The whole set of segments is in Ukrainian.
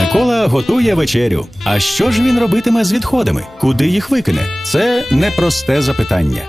Микола готує вечерю. А що ж він робитиме з відходами? Куди їх викине? Це непросте запитання.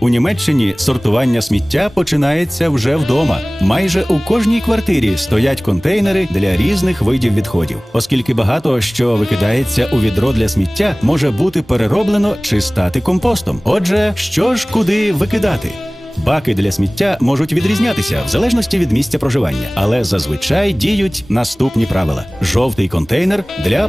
У Німеччині сортування сміття починається вже вдома. Майже у кожній квартирі стоять контейнери для різних видів відходів, оскільки багато що викидається у відро для сміття, може бути перероблено чи стати компостом. Отже, що ж куди викидати? Баки для сміття можуть відрізнятися в залежності від місця проживання, але зазвичай діють наступні правила: жовтий контейнер для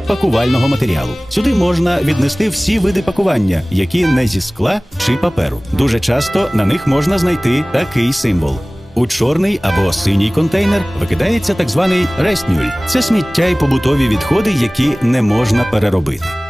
пакувального матеріалу. Сюди можна віднести всі види пакування, які не зі скла чи паперу. Дуже часто на них можна знайти такий символ. У чорний або синій контейнер викидається так званий рестнюль. Це сміття й побутові відходи, які не можна переробити.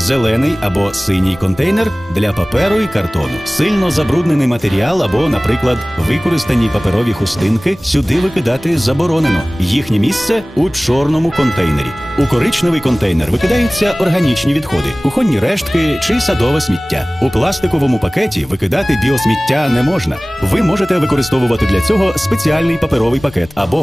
Зелений або синій контейнер для паперу і картону. Сильно забруднений матеріал або, наприклад, використані паперові хустинки сюди викидати заборонено. Їхнє місце у чорному контейнері. У коричневий контейнер викидаються органічні відходи, кухонні рештки чи садове сміття. У пластиковому пакеті викидати біосміття не можна. Ви можете використовувати для цього спеціальний паперовий пакет або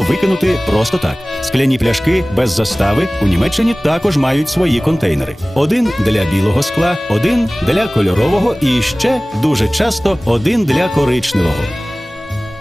викинути просто так. Скляні пляшки без застави у Німеччині також мають свої контейнери. Один для білого скла, один для кольорового і ще дуже часто один для коричневого.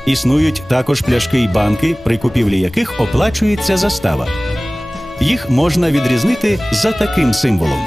Існують також пляшки й банки, при купівлі яких оплачується застава. Їх можна відрізнити за таким символом.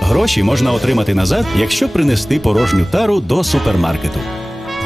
Гроші можна отримати назад, якщо принести порожню тару до супермаркету.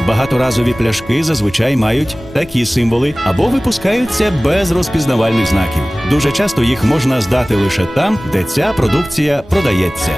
Багаторазові пляшки зазвичай мають такі символи або випускаються без розпізнавальних знаків. Дуже часто їх можна здати лише там, де ця продукція продається.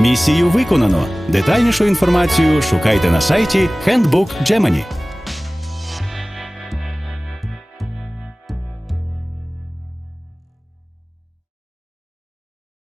Місію виконано. Детальнішу інформацію шукайте на сайті Handbook Gemini.